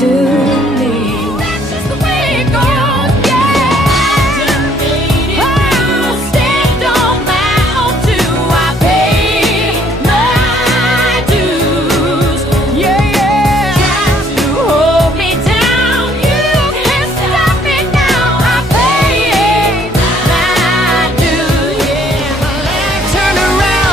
to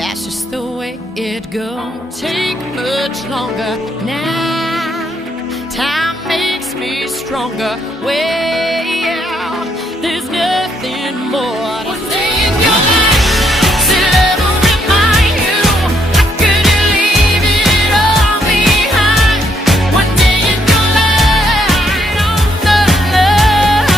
That's just the way it goes. Take much longer now. Time makes me stronger. Well, there's nothing more.